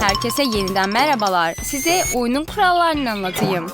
Herkese yeniden merhabalar. Size oyunun kurallarını anlatayım.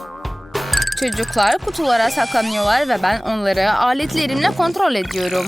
Çocuklar kutulara saklanıyorlar ve ben onları aletlerimle kontrol ediyorum.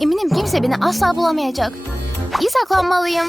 Eminim kimse beni asla bulamayacak. İyi saklanmalıyım.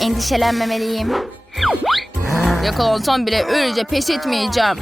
Endişelenmemeliyim. Yakalansam bile öylece pes etmeyeceğim.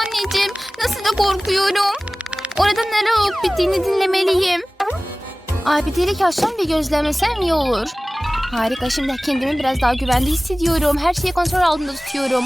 Anneciğim nasıl da korkuyorum. Orada neler olup bittiğini dinlemeliyim. Ay bir delik açsam bir gözlemesem iyi olur. Harika şimdi kendimi biraz daha güvende hissediyorum. Her şeyi kontrol altında tutuyorum.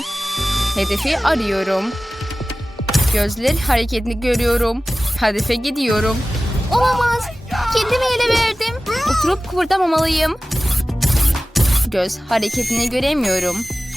Hedefi arıyorum. Gözler hareketli görüyorum. Hedefe gidiyorum. Olamaz. Kendimi ele verdim. Oturup kıpırdamamalıyım. Göz hareketini göremiyorum.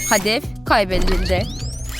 Hedef kaybedildi.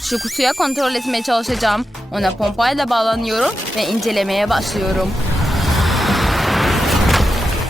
Şu kutuya kontrol etmeye çalışacağım. Ona pompayla bağlanıyorum ve incelemeye başlıyorum.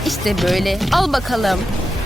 İşte böyle. Al bakalım.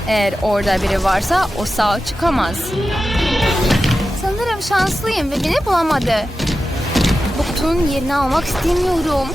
Eğer orada biri varsa o sağ çıkamaz. Sanırım şanslıyım ve beni bulamadı. Bu kutunun yerini almak istemiyorum.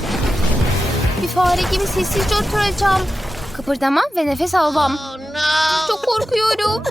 Bir fare gibi sessizce oturacağım. Kıpırdamam ve nefes almam. Çok korkuyorum.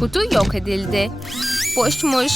Kutu yok edildi. Boşmuş.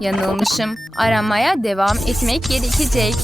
Yanılmışım. Aramaya devam etmek gerekecek.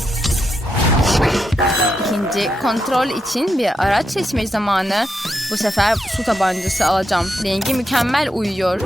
İkinci kontrol için bir araç seçme zamanı. Bu sefer su tabancası alacağım. Rengi mükemmel uyuyor.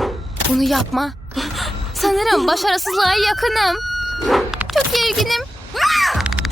Bunu yapma. Sanırım başarısızlığa yakınım. Çok gerginim.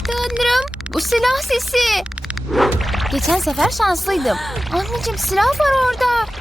Tanrım bu silah sesi. Geçen sefer şanslıydım. Anneciğim silah var orada.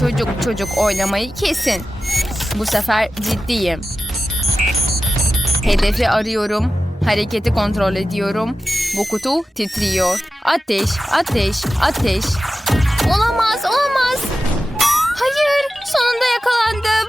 Çocuk çocuk oynamayı kesin. Bu sefer ciddiyim. Hedefi arıyorum. Hareketi kontrol ediyorum. Bu kutu titriyor. Ateş, ateş, ateş. Olamaz, olamaz. Hayır, sonunda yakalandım.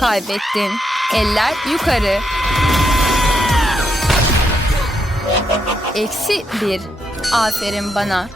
Kaybettin. Eller yukarı. Eksi bir. Aferin bana.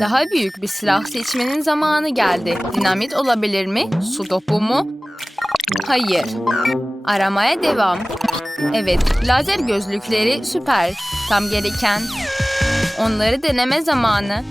Daha büyük bir silah seçmenin zamanı geldi. Dinamit olabilir mi? Su topu mu? Hayır. Aramaya devam. Evet, lazer gözlükleri süper. Tam gereken. Onları deneme zamanı.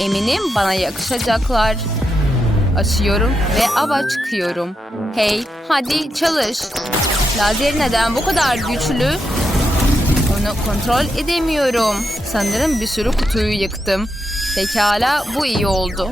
Eminim bana yakışacaklar. Açıyorum ve ava çıkıyorum. Hey, hadi çalış. Lazer neden bu kadar güçlü? Onu kontrol edemiyorum. Sanırım bir sürü kutuyu yıktım. Pekala bu iyi oldu.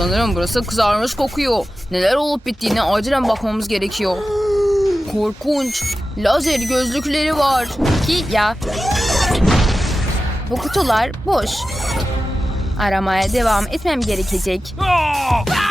Sanırım burası kızarmış kokuyor. Neler olup bittiğine acilen bakmamız gerekiyor. Korkunç. Lazer gözlükleri var. Ki ya. Bu kutular boş. Aramaya devam etmem gerekecek.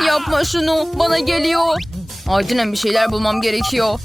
Yapma şunu. Bana geliyor. Acilen bir şeyler bulmam gerekiyor.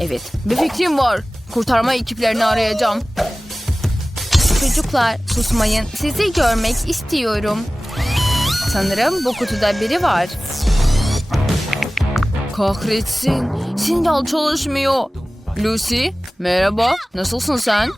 Evet bir fikrim var. Kurtarma ekiplerini arayacağım. Çocuklar susmayın. Sizi görmek istiyorum. Sanırım bu kutuda biri var. Kahretsin. Sinyal çalışmıyor. Lucy, merhaba. Nasılsın sen?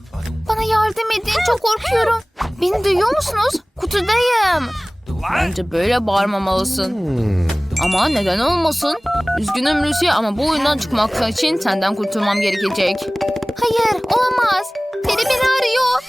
Bana yardım edin. Çok korkuyorum. Beni duyuyor musunuz? Kutudayım. Bence böyle bağırmamalısın. Ama neden olmasın? Üzgünüm Lucy ama bu oyundan çıkmak için senden kurtulmam gerekecek. Hayır, olamaz. Biri beni arıyor.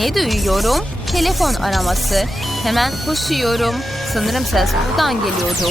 Ne duyuyorum? Telefon araması. Hemen koşuyorum. Sanırım ses buradan geliyordu.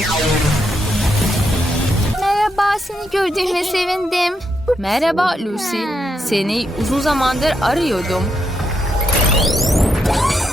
Merhaba, seni gördüğüme sevindim. Merhaba Lucy. Seni uzun zamandır arıyordum.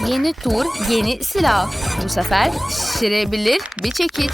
Yeni tur, yeni silah. Bu sefer şişirebilir bir çekiç.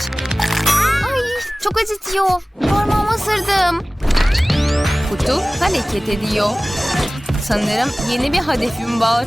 Ay çok acıtıyor. Parmağımı ısırdım. Kutu hareket ediyor. Sanırım yeni bir hedefim var.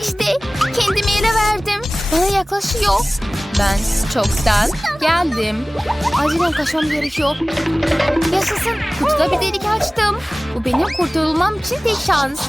İşte kendimi ele verdim. Bana yaklaşıyor. Ben çoktan geldim. Acilen kaçmam gerekiyor. Yaşasın. Kutuda bir delik açtım. Bu benim kurtulmam için tek şans.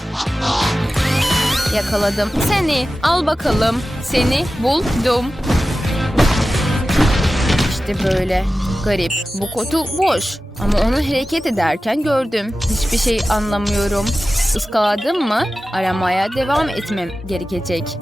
Yakaladım seni. Al bakalım. Seni buldum. İşte böyle. Garip. Bu kutu boş. Ama onu hareket ederken gördüm. Hiçbir şey anlamıyorum. Iskaladım mı aramaya devam etmem gerekecek.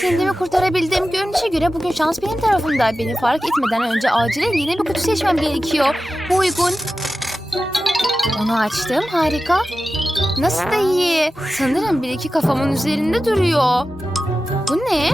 Kendimi kurtarabildim. Görünüşe göre bugün şans benim tarafımda. Beni fark etmeden önce acilen yeni bir kutu seçmem gerekiyor. Bu uygun. Onu açtım. Harika. Nasıl da iyi. Sanırım bir iki kafamın üzerinde duruyor. ne?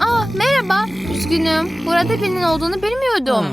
Aa, merhaba. Üzgünüm. Burada birinin olduğunu bilmiyordum.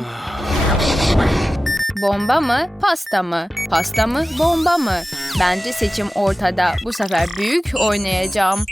Bomba mı, pasta mı? Pasta mı, bomba mı? Bence seçim ortada. Bu sefer büyük oynayacağım.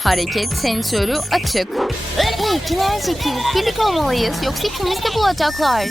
Hareket sensörü açık. Hey, kenara çekil. Birlik olmalıyız. Yoksa ikimiz de bulacaklar.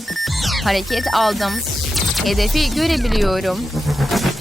Hareket aldım. Hedefi görebiliyorum.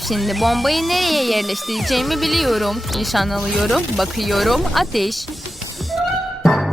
Şimdi bombayı nereye yerleştireceğimi biliyorum. Nişan alıyorum, bakıyorum, ateş.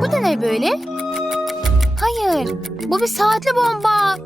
Bu da ne böyle? Hayır, bu bir saatli bomba.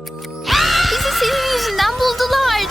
Bizi senin yüzünden buldular.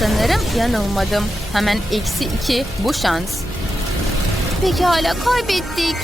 Sanırım yanılmadım. Hemen eksi iki bu şans. Peki hala kaybettik.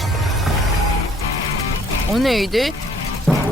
O neydi?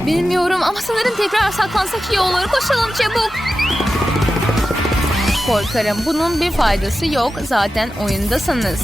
Bilmiyorum ama sanırım tekrar saklansak iyi olur. Koşalım çabuk. Korkarım bunun bir faydası yok. Zaten oyundasınız.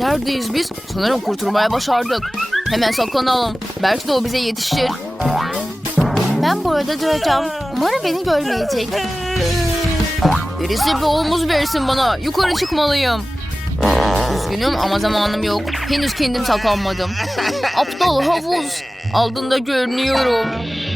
Neredeyiz biz? Sanırım kurtulmaya başardık. Hemen saklanalım. Belki de o bize yetişir. Ben burada duracağım. Umarım beni görmeyecek. Birisi bir omuz versin bana. Yukarı çıkmalıyım. Üzgünüm ama zamanım yok. Henüz kendim saklanmadım. Aptal havuz. Altında görünüyorum.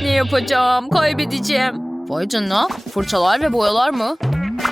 Ne yapacağım? Kaybedeceğim. Vay canına. Fırçalar ve boyalar mı?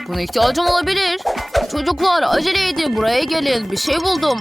Buna ihtiyacım olabilir. Çocuklar acele edin buraya gelin. Bir şey buldum.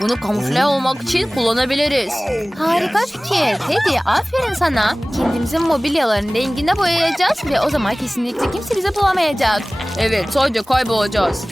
Bunu kamufle olmak için kullanabiliriz. Harika fikir. Teddy aferin sana. Kendimizin mobilyaların renginde boyayacağız ve o zaman kesinlikle kimse bizi bulamayacak. Evet sadece kaybolacağız.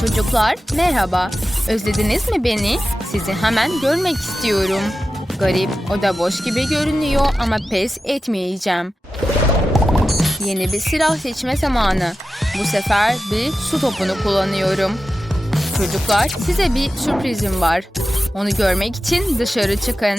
Çocuklar merhaba. Özlediniz mi beni? Sizi hemen görmek istiyorum. Garip, o da boş gibi görünüyor ama pes etmeyeceğim. Yeni bir silah seçme zamanı. Bu sefer bir su topunu kullanıyorum. Çocuklar size bir sürprizim var. Onu görmek için dışarı çıkın.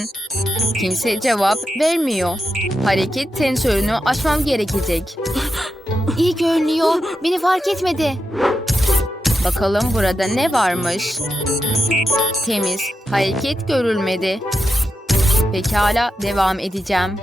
Kimse cevap vermiyor. Hareket sensörünü açmam gerekecek. İyi görünüyor. Beni fark etmedi. Bakalım burada ne varmış. Temiz. Hareket görülmedi. Pekala devam edeceğim.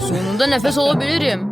Sonunda nefes alabilirim.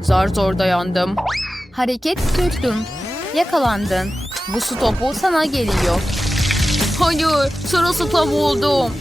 Zar zor dayandım. Hareket gördüm. Yakalandın. Bu su topu sana geliyor. Hayır, sırılsıklam oldum.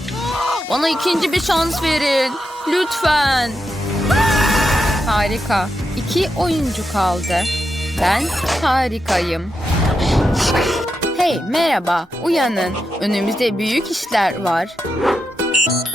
Bana ikinci bir şans verin. Lütfen. Harika. İki oyuncu kaldı. Ben harikayım. Hey merhaba uyanın. Önümüzde büyük işler var.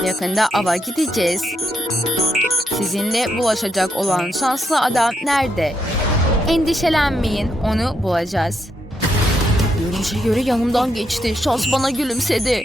Yakında ava gideceğiz. Sizinle bulaşacak olan şanslı adam nerede? Endişelenmeyin onu bulacağız. Görünüşe göre yanımdan geçti. Şans bana gülümsedi.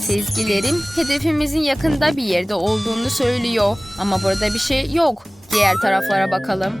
Sezgilerim hedefimizin yakında bir yerde olduğunu söylüyor. Ama burada bir şey yok. Diğer taraflara bakalım.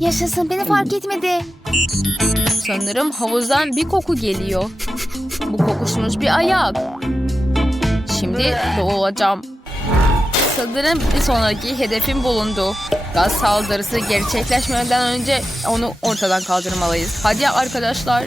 Yaşasın beni fark etmedi. Sanırım havuzdan bir koku geliyor. Bu kokuşmuş bir ayak. Şimdi doğulacağım. Sanırım bir sonraki hedefim bulundu. Gaz saldırısı gerçekleşmeden önce onu ortadan kaldırmalıyız. Hadi arkadaşlar.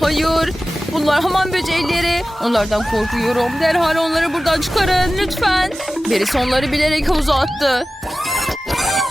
Hayır. Bunlar hamam böcekleri. Onlardan korkuyorum. Derhal onları buradan çıkarın lütfen. Birisi onları bilerek havuza attı.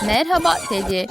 Merhaba Teddy.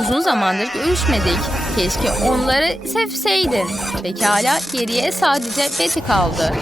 Uzun zamandır görüşmedik. Keşke onları sevseydin. Pekala geriye sadece Betty kaldı.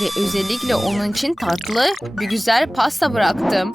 Ve özellikle onun için tatlı bir güzel pasta bıraktım.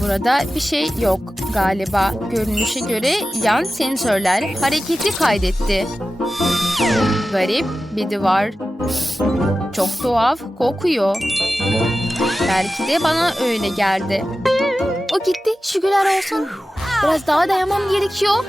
Burada bir şey yok galiba. Görünüşe göre yan sensörler hareketi kaydetti. Garip bir duvar. Çok tuhaf kokuyor. Belki de bana öyle geldi. Şükürler olsun. Biraz daha dayanmam gerekiyor.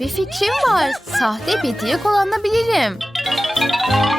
Bir fikrim var. Sahte Betty'ye kullanabilirim.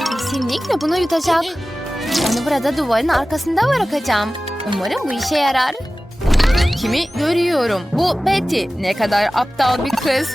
Kesinlikle bunu yutacak. Onu burada duvarın arkasında bırakacağım. Umarım bu işe yarar. Kimi görüyorum. Bu Betty. Ne kadar aptal bir kız.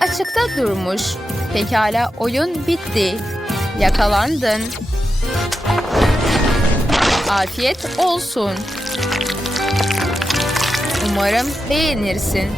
Açıkta durmuş. Pekala oyun bitti. Yakalandın. Afiyet olsun. Umarım beğenirsin.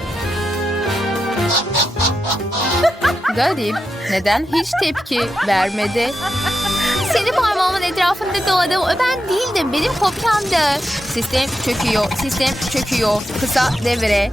Garip. Neden hiç tepki vermedi? Seni parmağımın etrafında. O ben değildim. Benim kopyamdı. Sistem çöküyor. Sistem çöküyor. Kısa devre.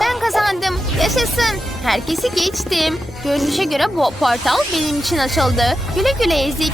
Ben kazandım. Yaşasın. Herkesi geçtim. Görünüşe göre bu portal benim için açıldı. Güle güle ezik.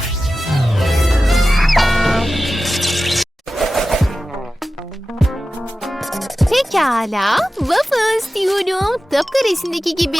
Pekala. Waffle istiyorum. Tıpkı resimdeki gibi.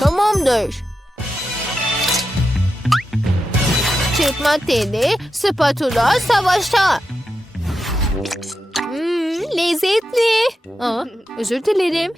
Tamamdır. Çırpma teli, spatula, savaşta. Hmm, lezzetli. Aa, özür dilerim.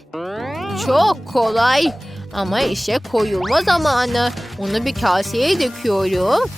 Çok kolay. Ama işe koyulma zamanı. Onu bir kaseye döküyorum.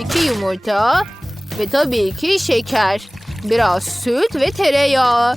İki yumurta ve tabii ki şeker. Biraz süt ve tereyağı.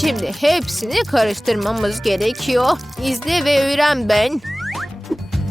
Şimdi hepsini karıştırmamız gerekiyor. İzle ve öğren ben.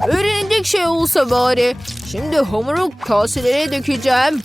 Öğrenecek şey olsa bari. Şimdi hamuru kaselere dökeceğim.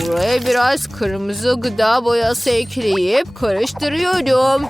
Buraya biraz kırmızı gıda boyası ekleyip karıştırıyorum.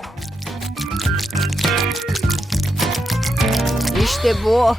İşte bu.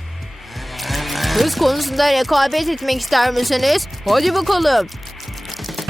Hız konusunda rekabet etmek ister misiniz? Hadi bakalım.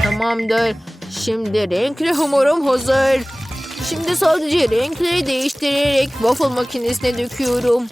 Tamamdır. Şimdi renkli hamurum hazır. Şimdi sadece renkleri değiştirerek waffle makinesine döküyorum.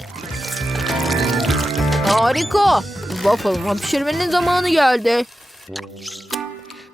Harika. Waffle'ımı pişirmenin zamanı geldi.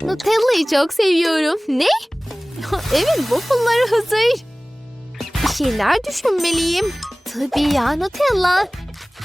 Nutella'yı çok seviyorum. Ne? evet waffle'ları hazır. Bir şeyler düşünmeliyim. Tabii ya Nutella.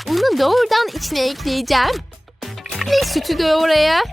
Unu doğrudan içine ekleyeceğim. Ve sütü de oraya.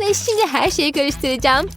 Ve şimdi her şeyi karıştıracağım.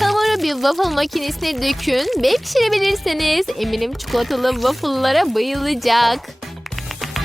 Hamuru bir waffle makinesine dökün ve pişirebilirsiniz. Eminim çikolatalı waffle'lara bayılacak.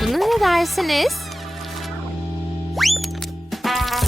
Buna ne dersiniz?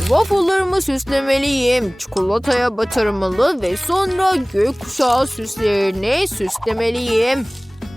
Waffle'larımı süslemeliyim. Çikolataya batırmalı ve sonra gökkuşağı süslerini süslemeliyim.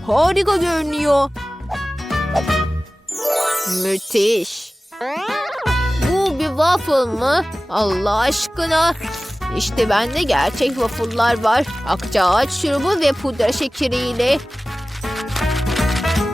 Harika görünüyor. Müthiş. Bu bir waffle mı? Allah aşkına. İşte bende gerçek waffle'lar var. Akçaağaç şurubu ve pudra şekeriyle.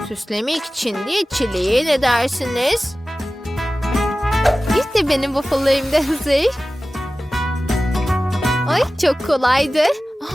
Süslemek için de çileğe ne dersiniz? İşte benim waffle'larım da hazır. Ay çok kolaydı.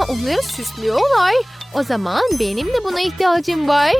Onları süslüyorlar. O zaman benim de buna ihtiyacım var.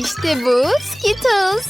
İşte bu Skittles.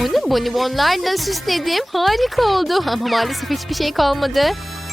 Onu bonibonlarla süsledim. Harika oldu. Ama maalesef hiçbir şey kalmadı.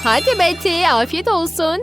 Hadi Betty afiyet olsun.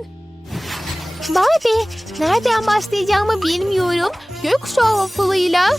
Barbie nereden başlayacağımı bilmiyorum. Gökkuşağı waffle'ıyla.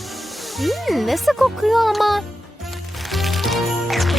Hmm, nasıl kokuyor ama.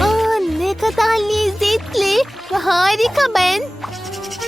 Aa, ne kadar lezzetli harika ben.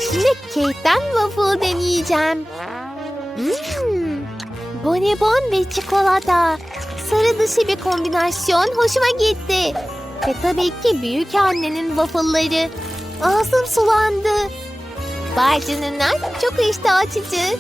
Şimdi Kate'den waffle deneyeceğim. Hmm, bonibon ve çikolata. Sarı dışı bir kombinasyon hoşuma gitti. Ve tabii ki büyük annenin waffle'ları. Ağzım sulandı. Vay canına çok iştah açıcı.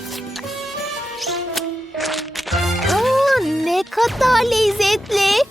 Aa, ne kadar lezzetli.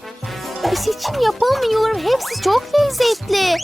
Bir seçim yapamıyorum. Hepsi çok lezzetli.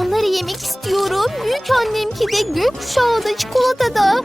Onları yemek istiyorum. Büyük annemki de gökkuşağı da çikolata da.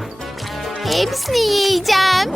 Hepsini yiyeceğim.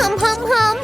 Ham ham ham.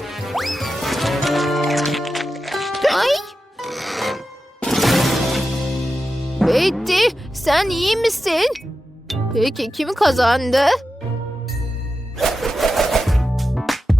Ay. Betty sen iyi misin? Peki kim kazandı?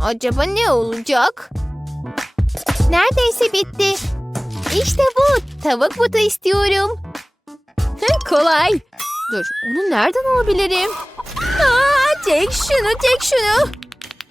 Acaba ne olacak? Neredeyse bitti. İşte bu. Tavuk butu istiyorum. Kolay. Dur onu nereden alabilirim? Aa, çek şunu çek şunu.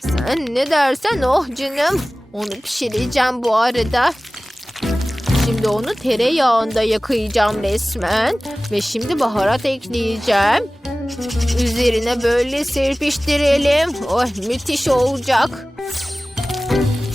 Sen ne dersen oh canım. Onu pişireceğim bu arada. Şimdi onu tereyağında yakayacağım resmen. Ve şimdi baharat ekleyeceğim. Üzerine böyle serpiştirelim. Oh müthiş olacak.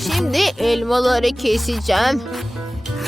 Şimdi elmaları keseceğim.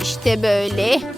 İşte böyle.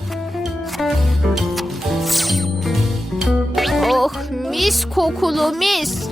Oh mis kokulu mis.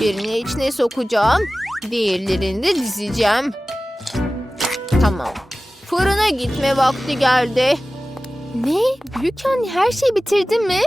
Birini içine sokacağım. Diğerlerini de dizeceğim. Tamam. Fırına gitme vakti geldi. Ne? Büyük anne her şeyi bitirdi mi?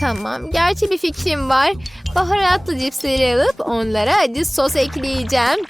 Tamam. Gerçi bir fikrim var. Baharatlı cipsleri alıp onlara acı sos ekleyeceğim.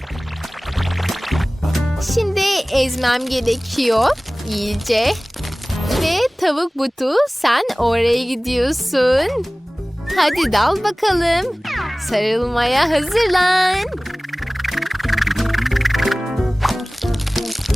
Şimdi ezmem gerekiyor. iyice. Ve tavuk butu sen oraya gidiyorsun. Hadi dal bakalım. Sarılmaya hazırlan.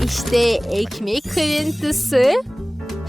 İşte ekmek kırıntısı.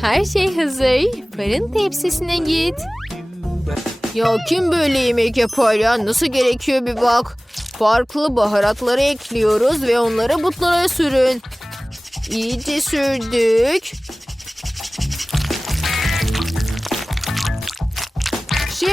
Her şey hazır. Fırın tepsisine git. Ya kim böyle yemek yapar ya? Nasıl gerekiyor bir bak. Farklı baharatları ekliyoruz ve onları butlara sürün. İyice sürdük.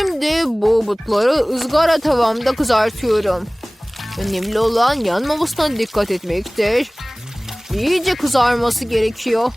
Şimdi bu butları ızgara tavamda kızartıyorum. Önemli olan yanmamasına dikkat etmektir. İyice kızarması gerekiyor.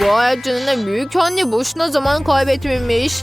Vay canına büyük anne boşuna zaman kaybetmemiş.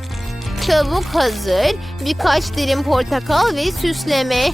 Tavuk hazır. Birkaç dilim portakal ve süsleme.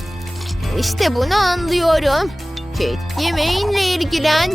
İşte bunu anlıyorum. Kate yemeğinle ilgilen.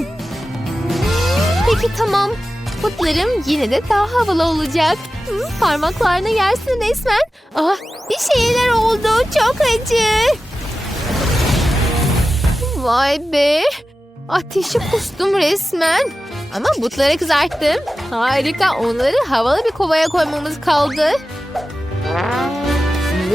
Peki tamam. Butlarım yine de daha havalı olacak. Hı, parmaklarına yersin resmen. Ah, bir şeyler oldu. Çok acı. Vay be. Ateşi kustum resmen. Ama butları kızarttım. Harika. Onları havalı bir kovaya koymamız kaldı.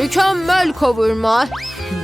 Mükemmel kavurma.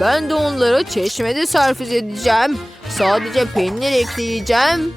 Ben de onları çeşmede servis edeceğim. Sadece peynir ekleyeceğim.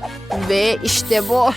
Ve işte bu.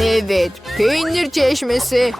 Evet, peynir çeşmesi.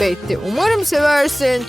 Betty, umarım seversin.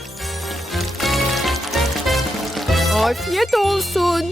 Afiyet olsun.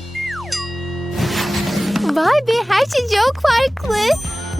Vay be her şey çok farklı.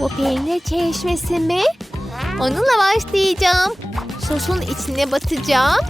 Bu peynir çeşmesi mi? Onunla başlayacağım. Sosun içine batacağım.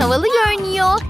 Havalı görünüyor.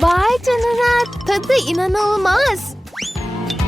Vay canına tadı inanılmaz.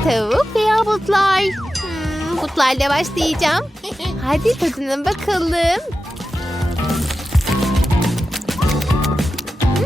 Tavuk veya butlar. Hmm, butlarla başlayacağım. Hadi tadına bakalım.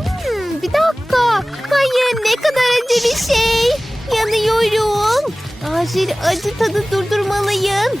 Hmm, bir dakika. Hayır ne kadar acı bir şey. Yanıyorum. Acil acı tadı durdurmalıyım.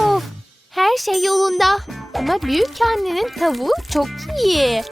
Of her şey yolunda. Ama büyük annenin tavuğu çok iyi.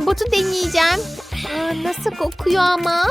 Botu deneyeceğim. Aa, nasıl kokuyor ama.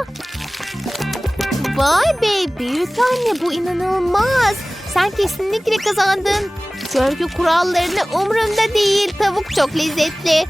Vay be büyük anne bu inanılmaz. Sen kesinlikle kazandın. Çünkü kurallarını umurumda değil. Tavuk çok lezzetli.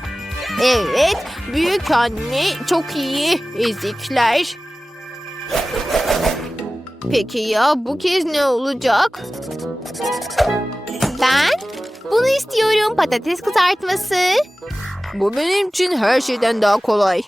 Evet büyük anne çok iyi. Ezikler. Peki ya bu kez ne olacak? Ben bunu istiyorum patates kızartması. Bu benim için her şeyden daha kolay.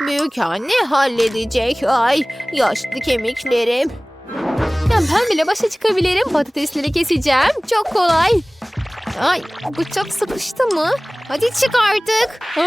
Büyük anne halledecek. Ay yaşlı kemiklerim. Ya ben bile başa çıkabilirim. Patatesleri keseceğim. Çok kolay. Ay bıçak sıkıştı mı? Hadi çık artık. Ay.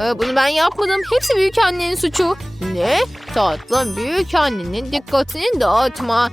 Ee, bunu ben yapmadım. Hepsi büyük annenin suçu. Ne? Tatlım büyük annenin dikkatini dağıtma.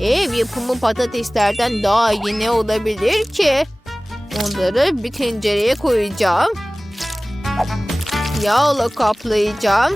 Ev yapımı patateslerden daha iyi ne olabilir ki? Onları bir tencereye koyacağım. Yağla kaplayacağım.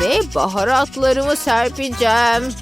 Ve baharatlarımı serpeceğim.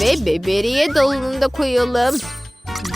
Ve biberiye dalını da koyalım.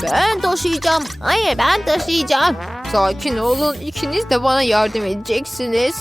Ben taşıyacağım. Hayır ben taşıyacağım. Sakin olun. İkiniz de bana yardım edeceksiniz.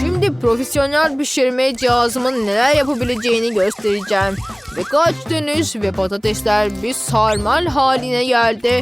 Şimdi profesyonel pişirme cihazımın neler yapabileceğini göstereceğim. Birkaç dönüş ve patatesler bir sarmal haline geldi.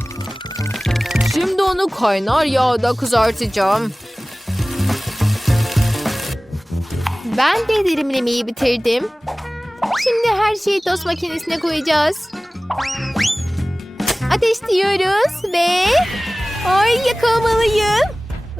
Şimdi onu kaynar yağda kızartacağım. Ben de dilimlemeyi bitirdim. Şimdi her şeyi tost makinesine koyacağız. Ateşliyoruz ve... Ay yakamalıyım.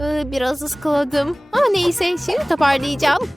Ee, biraz ıskaladım. Ama neyse şimdi toparlayacağım.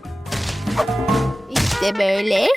İşte böyle.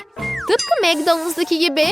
Tıpkı McDonald's'daki gibi.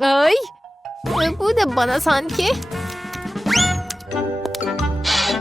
Ay. Bu da bana sanki.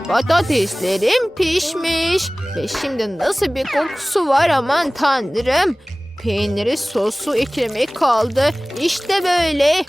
Patateslerim pişmiş. Ve şimdi nasıl bir kokusu var aman tanrım. Peyniri sosu eklemek kaldı. İşte böyle.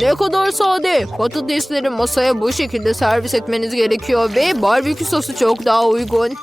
Ne kadar sade. Patatesleri masaya bu şekilde servis etmeniz gerekiyor ve barbekü sosu çok daha uygun.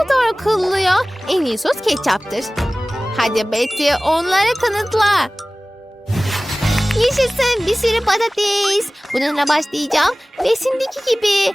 Kadar akıllı ya. En iyi sos ketçaptır. Hadi Betty onlara kanıtla. Yaşasın bir sürü patates. Bununla başlayacağım. Resimdeki gibi.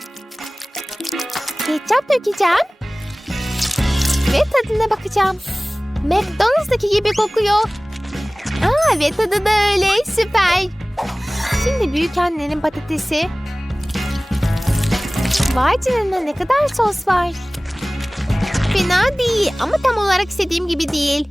Ketçap dökeceğim. Ve tadına bakacağım. McDonald's'taki gibi kokuyor. Aa ve tadı da öyle. Süper. Şimdi büyük annenin patatesi. Vay canına ne kadar sos var. Fena değil ama tam olarak istediğim gibi değil.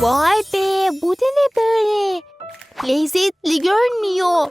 Vay be bu da ne böyle? Lezzetli görünüyor.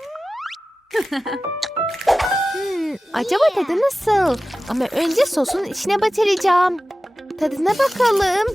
hmm, acaba tadı nasıl? Ama önce sosun içine batıracağım. Tadına bakalım.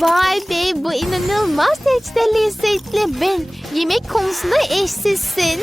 Vay be bu inanılmaz derecede lezzetli. Ben yemek konusunda eşsizsin.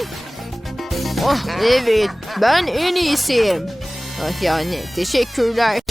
Oh evet ben en iyisiyim. Ah, yani teşekkürler.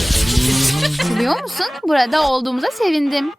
Biliyor musun? Burada olduğumuza sevindim.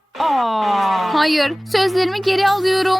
Hayır, sözlerimi geri alıyorum.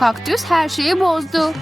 Kaktüs her şeyi bozdu.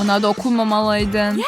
Ona dokunmamalıydın.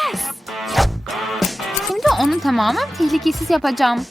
Şimdi onu tamamen tehlikesiz yapacağım.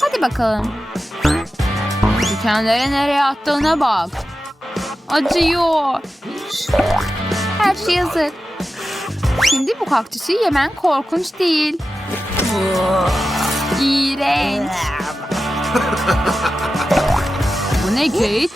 Hadi bakalım. Dikenleri nereye attığına bak. Acıyor. Her şey hazır. Şimdi bu kaktüsü yemen korkunç değil. İğrenç. Bu ne Kate?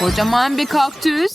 Kocaman bir kaktüs.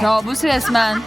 Kabus resmen.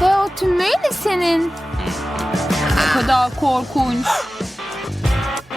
Ve o tümüyle senin. Ne kadar korkunç.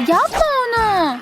Yapma onu.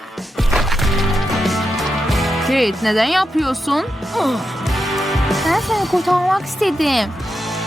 Kate neden yapıyorsun? Ben seni kurtarmak istedim.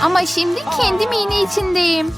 Ama şimdi kendim iğne içindeyim.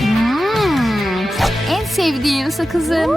Hmm, en sevdiğim sakızım.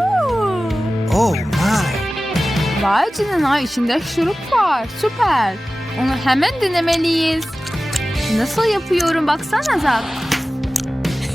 Oh my. Vay canına içinde şurup var. Süper. Onu hemen denemeliyiz. Nasıl yapıyorum baksana Zak.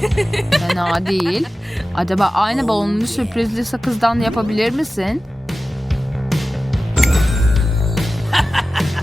Fena değil. Acaba aynı balonlu sürprizli sakızdan yapabilir misin?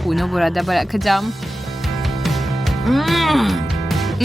Bunu burada bırakacağım.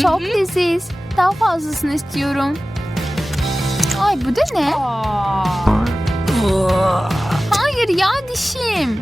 Çok leziz. Daha fazlasını istiyorum. Ay bu da ne? Hayır ya dişim.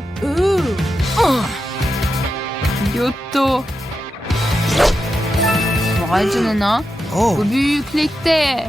Yuttu. Vay canına. Oh, Bu büyüklükte.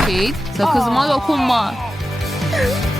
Kate sakızıma dokunma.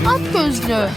At gözlü.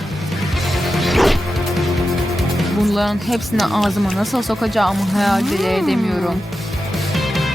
Bunların hepsini ağzıma nasıl sokacağımı hayal bile edemiyorum.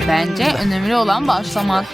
Bence önemli olan başlamak.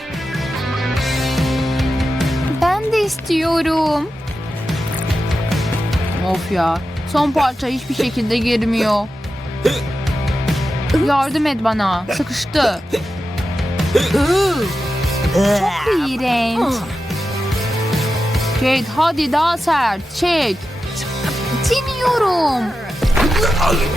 Ben de istiyorum. Of ya. Son parça hiçbir şekilde girmiyor. Yardım et bana. Sıkıştı. Çok iğrenç. Kate hadi daha sert. Çek. Deniyorum.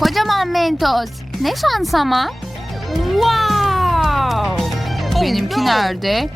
Kocaman mentos. Ne şans ama. Wow. Benimki nerede?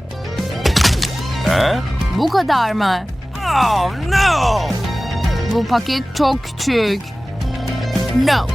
Bu kadar mı? oh no! Bu paket çok küçük. No.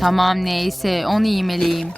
Tamam neyse onu yemeliyim.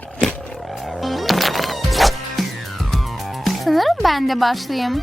Sanırım ben de başlayayım.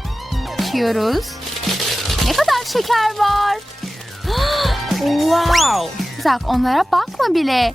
İçiyoruz. Şeker var. Wow. Zak onlara bakma bile.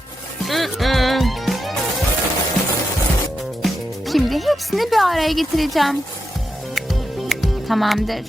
Şimdi hepsini bir araya getireceğim. Tamamdır.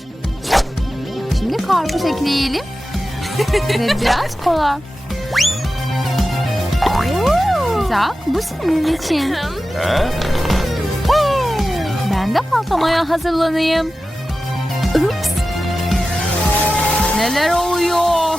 Şimdi karpuz ekleyelim. Ve biraz kola. Zak bu senin için. Ben de patlamaya hazırlanayım. Neler oluyor?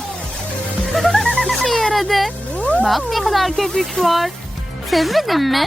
İşe yaradı. Bak ne kadar köpük var. Sevmedin mi?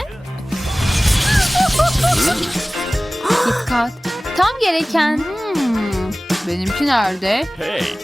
Dikkat. Tam gereken. Hmm, Benimki nerede? Hey.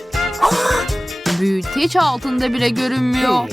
Büyüteç altında bile görünmüyor.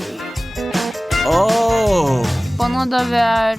Oh. Bana da ver.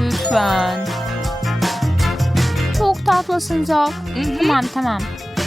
lütfen. Çok tatlısın Zok. Tamam tamam.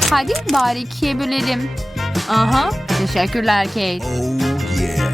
Hadi bari ikiye bölelim. Aha. Teşekkürler Kate. Oh, yeah.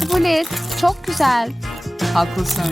Kabul et. Çok güzel. Haklısın.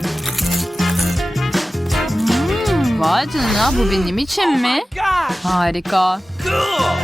Hmm, vay canına bu benim için mi? Gosh. Harika. Cool.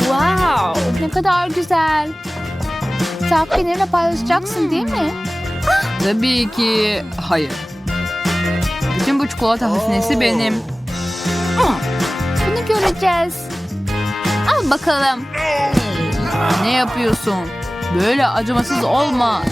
Wow. Ne kadar güzel. Sen benimle paylaşacaksın değil mi? Tabii ki. Hayır. Bütün bu çikolata hazinesi benim. Bunu göreceğiz. Al bakalım. Ne yapıyorsun? Böyle acımasız olma.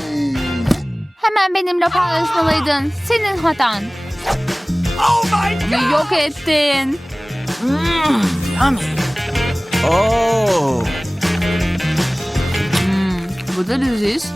Hemen benimle paylaşmalıydın. Senin hatan. Oh my yok ettin. Oh. Hmm, bu da leziz.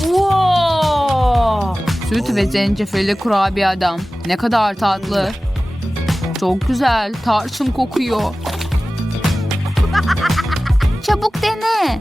Wow. Süt ve zencefilli kurabiye adam. Ne kadar tatlı. Çok güzel. Tarçın kokuyor. Çabuk dene.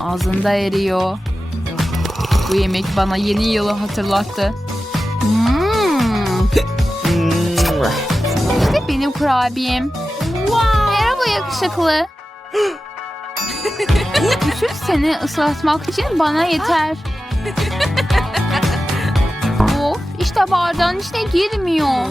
Ağzında eriyor. Bu yemek bana yeni yılı hatırlattı. Hmm. İşte benim kurabiyem. Merhaba yakışıklı. Küçük seni ıslatmak için bana yeter. of işte bardağın içine girmiyor.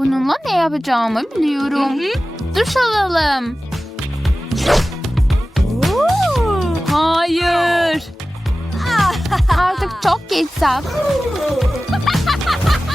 Bununla ne yapacağımı biliyorum. Duş alalım. Hayır. Artık çok geç Zak.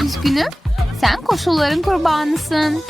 Üzgünüm. Sen koşulların kurbanısın.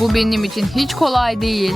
Bu benim için hiç kolay değil.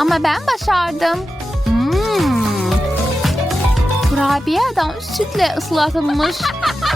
Ama ben başardım. Hmm. Kurabiye adam sütle ıslatılmış.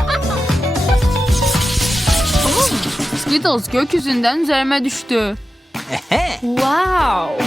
Skittles gökyüzünden üzerime düştü. Wow.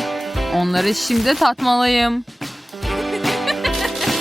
Onları şimdi tatmalıyım.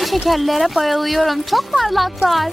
Şekerlere bayılıyorum. Çok parlaklar.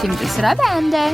Şimdi sıra bende.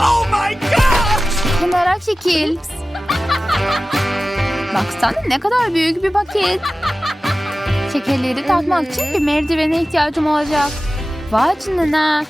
Oh my gosh. Kenara çekil. Baksana ne kadar büyük bir paket. Şekerleri tatmak için bir merdivene ihtiyacım olacak. Vay canına.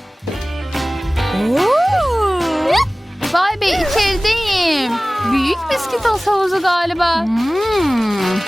Vay be içerideyim. Büyük bir Skittles havuzu galiba. Hmm.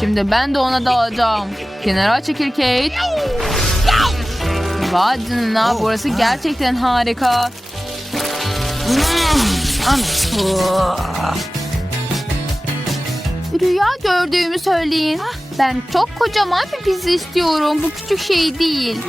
Şimdi ben de ona dalacağım. Kenara çekil Kate. Vay canına burası gerçekten harika. Rüya gördüğümü söyleyin. Ben çok kocaman bir pizza istiyorum. Bu küçük şey değil.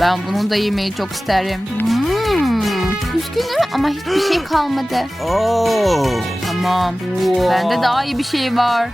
Ben bunu da yemeyi çok isterim. Hmm. Üzgünüm ama hiçbir şey kalmadı. Oh. Tamam. Bende daha iyi bir şey var.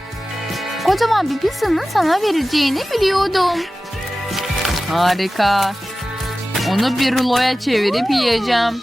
Kocaman bir pizzanın sana vereceğini biliyordum. Harika. Onu bir ruloya çevirip yiyeceğim.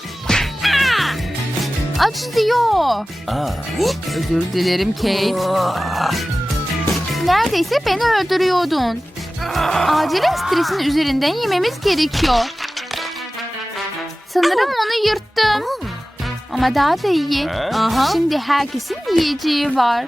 Acıtıyor. Özür dilerim Kate. Neredeyse beni öldürüyordun. Acilen stresin üzerinden yememiz gerekiyor. Sanırım onu yırttım. Ama daha da iyi. Şimdi herkesin yiyeceği var.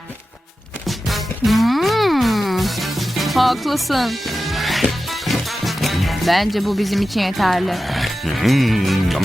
Hmm. Haklısın. Bence bu bizim için yeterli. Mm, yum.